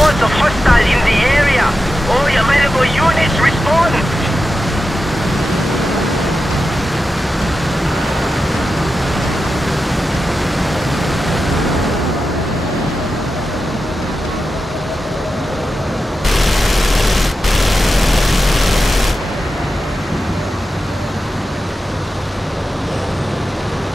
Reports of hostile in the area. All available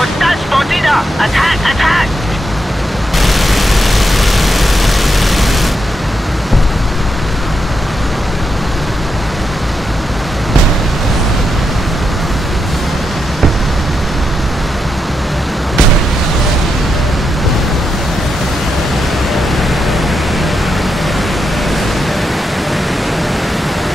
Hostile spotted! Attack! Attack!